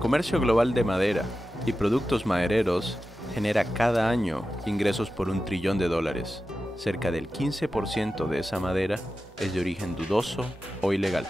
comercio global de madera y productos madereros genera cada año ingresos por un trillón de dólares. Cerca del 15% de esa madera es de origen dudoso o ilegal.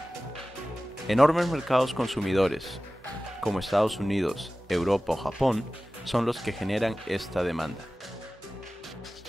Enormes mercados consumidores, como Estados Unidos, Europa o Japón, son los que generan esta demanda.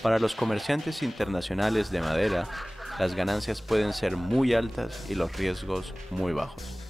Para los comerciantes internacionales de madera, las ganancias pueden ser muy altas y los riesgos muy bajos.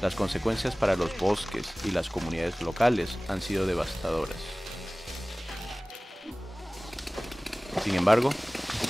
Las consecuencias para los bosques y las comunidades locales han sido devastadoras. Sin embargo,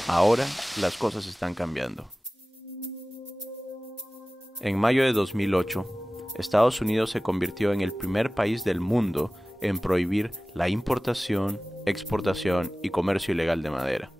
ahora las cosas están cambiando. En mayo de 2008, Estados Unidos se convirtió en el primer país del mundo en prohibir la importación, exportación y comercio ilegal de madera.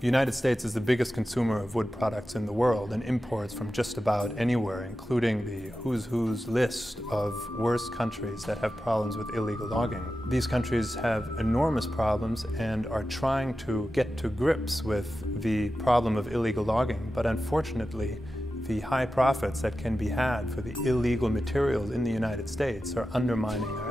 The United States is the biggest consumer of wood products in the world and imports from just about anywhere, including the who's who's list of worst countries that have problems with illegal logging. These countries have enormous problems and are trying to get to grips with the problem of illegal logging, but unfortunately, the high profits that can be had for the illegal materials in the United States are undermining their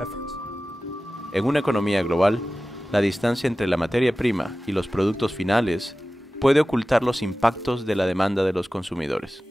efforts. En una economía global, la distancia entre la materia prima y los productos finales puede ocultar los impactos de la demanda de los consumidores.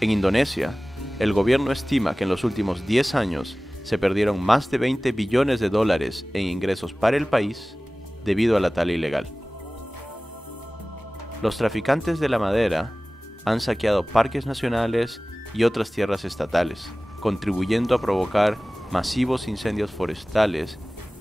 En Indonesia, el gobierno estima que en los últimos 10 años se perdieron más de 20 billones de dólares en ingresos para el país debido a la tala ilegal. Los traficantes de la madera han saqueado parques nacionales y otras tierras estatales, contribuyendo a provocar masivos incendios forestales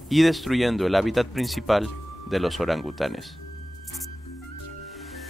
y destruyendo el hábitat principal de los orangutanes.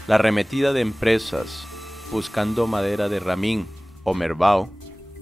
La arremetida de empresas buscando madera de ramín o merbao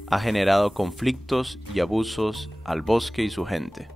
ha generado conflictos y abusos al bosque y su gente.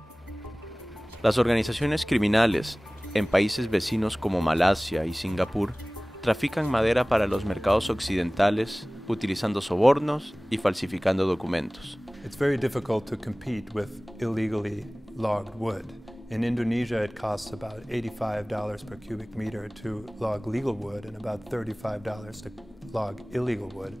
Las organizaciones criminales en países vecinos como Malasia y Singapur trafican madera para los mercados occidentales utilizando sobornos y falsificando documentos. It's very difficult to compete with illegally logged wood. In Indonesia, it costs about $85 per cubic meter to log legal wood and about $35 to log illegal wood.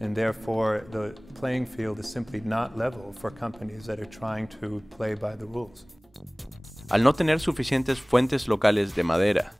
And therefore, the playing field is simply not level for companies that are trying to play by the rules. Al no tener suficientes fuentes locales de madera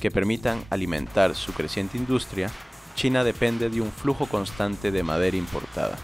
que permitan alimentar su creciente industria, China depende de un flujo constante de madera importada.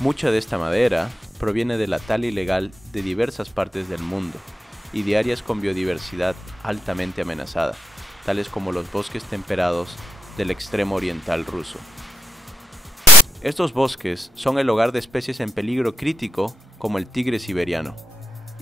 Mucha de esta madera proviene de la tala ilegal de diversas partes del mundo y de áreas con biodiversidad altamente amenazada, tales como los bosques temperados del extremo oriental ruso. Estos bosques son el hogar de especies en peligro crítico como el tigre siberiano,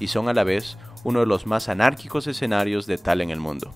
y son a la vez uno de los más anárquicos escenarios de tal en el mundo.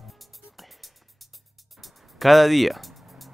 Cada día,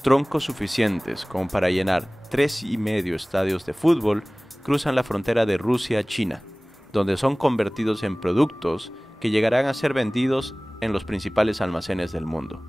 troncos suficientes como para llenar tres y medio estadios de fútbol cruzan la frontera de Rusia a China, donde son convertidos en productos que llegarán a ser vendidos en los principales almacenes del mundo.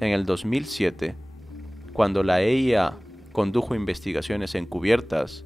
En el 2007, cuando la EIA condujo investigaciones encubiertas,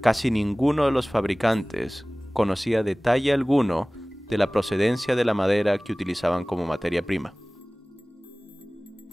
casi ninguno de los fabricantes conocía detalle alguno de la procedencia de la madera que utilizaban como materia prima.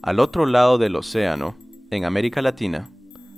Al otro lado del océano, en América Latina,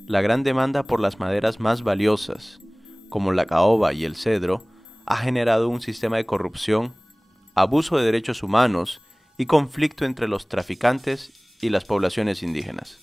la gran demanda por las maderas más valiosas, como la caoba y el cedro, ha generado un sistema de corrupción, abuso de derechos humanos y conflicto entre los traficantes y las poblaciones indígenas.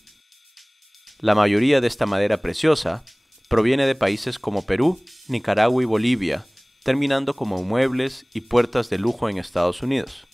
La mayoría de esta madera preciosa proviene de países como Perú, Nicaragua y Bolivia, terminando como muebles y puertas de lujo en Estados Unidos.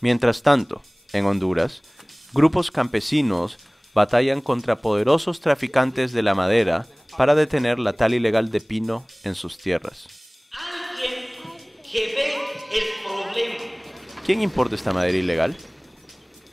Mientras tanto, en Honduras, grupos campesinos batallan contra poderosos traficantes de la madera para detener la tala ilegal de pino en sus tierras. ¿Quién importa esta madera ilegal?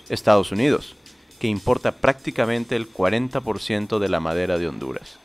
Estados Unidos, que importa prácticamente el 40% de la madera de Honduras.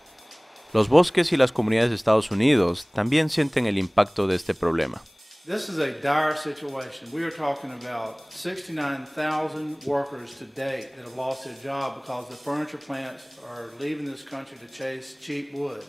Los bosques y las comunidades de Estados Unidos también sienten el impacto de este problema. This is a dire situation. We are talking about 69,000 workers to date that have lost their job because the furniture plants are leaving this country to chase cheap wood,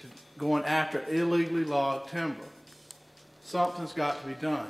to going after illegally logged timber. Something's got to be done.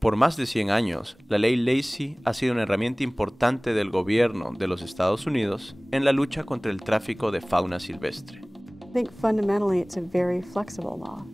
Por más de 100 años, la ley Lacey ha sido una herramienta importante del gobierno de los Estados Unidos en la lucha contra el tráfico de fauna silvestre. I think fundamentally it's a very flexible law.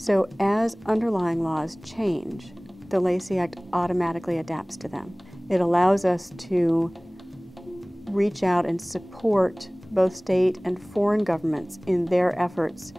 So as underlying laws change, the Lacey Act automatically adapts to them. It allows us to reach out and support both state and foreign governments in their efforts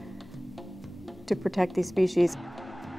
to protect these species.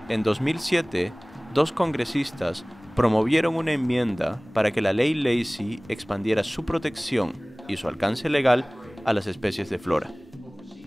En 2007, dos congresistas promovieron una enmienda para que la ley Lacey expandiera su protección y su alcance legal a las especies de flora.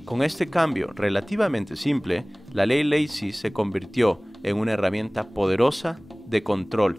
Con este cambio relativamente simple, la ley Lacey se convirtió en una herramienta poderosa de control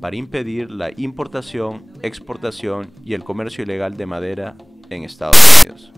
para impedir la importación, exportación y el comercio ilegal de madera en Estados Unidos.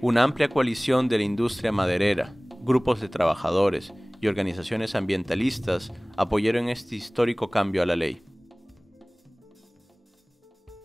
Una amplia coalición de la industria maderera, grupos de trabajadores y organizaciones ambientalistas apoyaron este histórico cambio a la ley.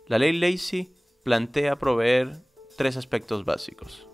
La ley Lacey plantea proveer tres aspectos básicos.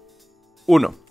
1.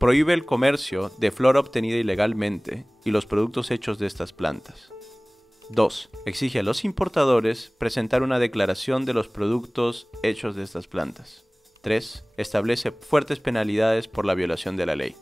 Prohíbe el comercio de flora obtenida ilegalmente y los productos hechos de estas plantas. 2. Exige a los importadores presentar una declaración de los productos hechos de estas plantas. 3. Establece fuertes penalidades por la violación de la ley.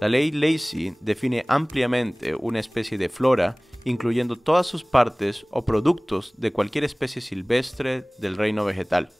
La ley Lacey define ampliamente una especie de flora, incluyendo todas sus partes o productos de cualquier especie silvestre del reino vegetal,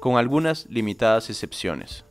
con algunas limitadas excepciones.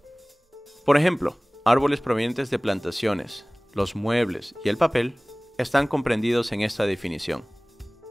Por ejemplo, árboles provenientes de plantaciones, los muebles y el papel están comprendidos en esta definición.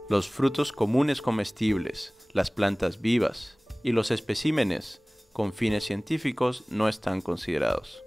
Los frutos comunes comestibles, las plantas vivas y los especímenes con fines científicos no están considerados.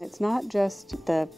It's not just the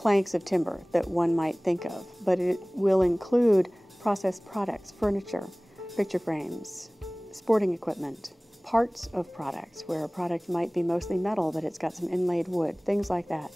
planks of timber that one might think of, but it will include processed products, furniture, picture frames, sporting equipment, parts of products where a product might be mostly metal but it's got some inlaid wood, things like that.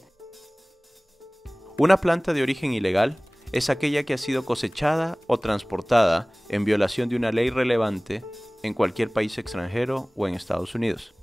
Una planta de origen ilegal es aquella que ha sido cosechada o transportada en violación de una ley relevante en cualquier país extranjero o en Estados Unidos.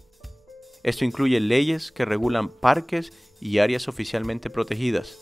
Esto incluye leyes que regulan parques y áreas oficialmente protegidas,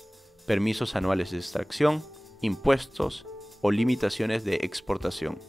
permisos anuales de extracción, impuestos o limitaciones de exportación.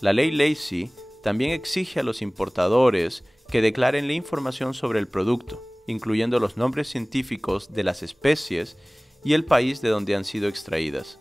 La ley Lacey también exige a los importadores que declaren la información sobre el producto, incluyendo los nombres científicos de las especies y el país de donde han sido extraídas.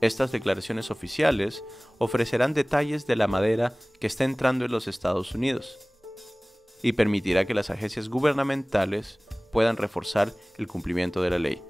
Estas declaraciones oficiales ofrecerán detalles de la madera que está entrando en los Estados Unidos y permitirá que las agencias gubernamentales puedan reforzar el cumplimiento de la ley.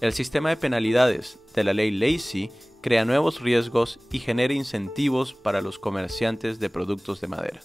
El sistema de penalidades de la ley Lacey crea nuevos riesgos y genera incentivos para los comerciantes de productos de madera.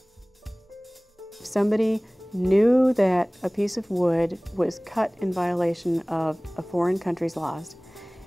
Somebody knew that a piece of wood was cut in violation of a foreign country's laws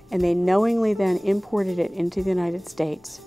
and they knowingly then imported it into the United States,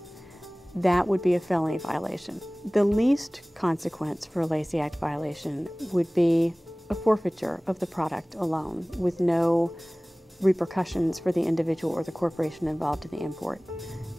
that would be a felony violation. The least consequence for a Lacey Act violation would be a forfeiture of the product alone with no repercussions for the individual or the corporation involved in the import.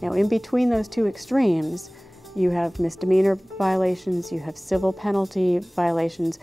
Now, in between those two extremes, you have misdemeanor violations, you have civil penalty violations,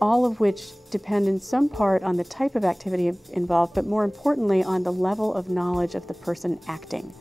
all of which depend in some part on the type of activity involved, but more importantly on the level of knowledge of the person acting.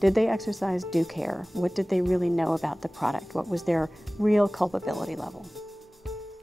Did they exercise due care? What did they really know about the product? What was their real culpability level?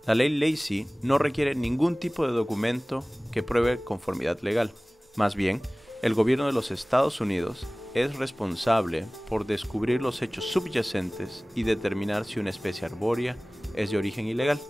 La ley Lacey no requiere ningún tipo de documento que pruebe conformidad legal. Más bien, el gobierno de los Estados Unidos es responsable por descubrir los hechos subyacentes y determinar si una especie arbórea es de origen ilegal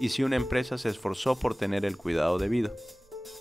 y si una empresa se esforzó por tener el cuidado debido.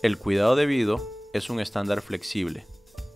El cuidado debido es un estándar flexible,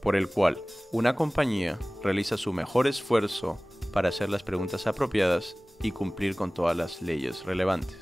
por el cual una compañía realiza su mejor esfuerzo para hacer las preguntas apropiadas y cumplir con todas las leyes relevantes.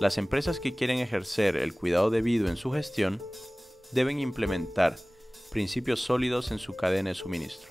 Las empresas que quieren ejercer el cuidado debido en su gestión deben implementar principios sólidos en su cadena de suministro.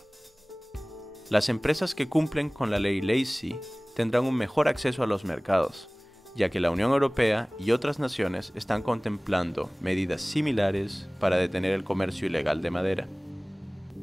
Las empresas que cumplen con la ley Lacey tendrán un mejor acceso a los mercados, ya que la Unión Europea y otras naciones están contemplando medidas similares para detener el comercio ilegal de madera.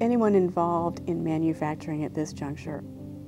Anyone involved in manufacturing at this juncture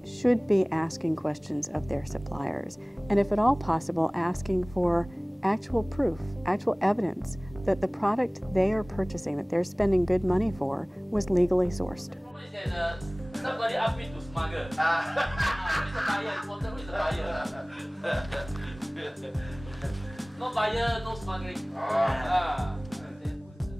should be asking questions of their suppliers, and if at all possible, asking for actual proof, actual evidence that the product they are purchasing, that they're spending good money for, was legally sourced. Somebody asked me to smuggle. No buyer, no smuggling.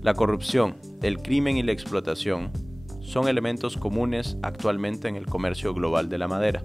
La corrupción, el crimen y la explotación son elementos comunes actualmente en el comercio global de la madera.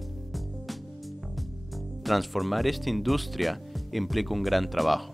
Transformar esta industria implica un gran trabajo.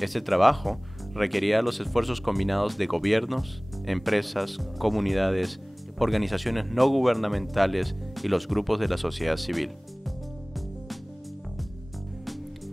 Este trabajo requería los esfuerzos combinados de gobiernos, empresas, comunidades, organizaciones no gubernamentales y los grupos de la sociedad civil.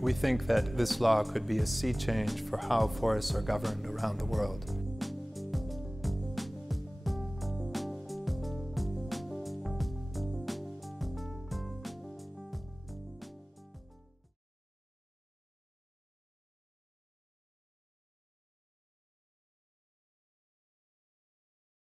We think that this law could be a sea change for how forests are governed around the world.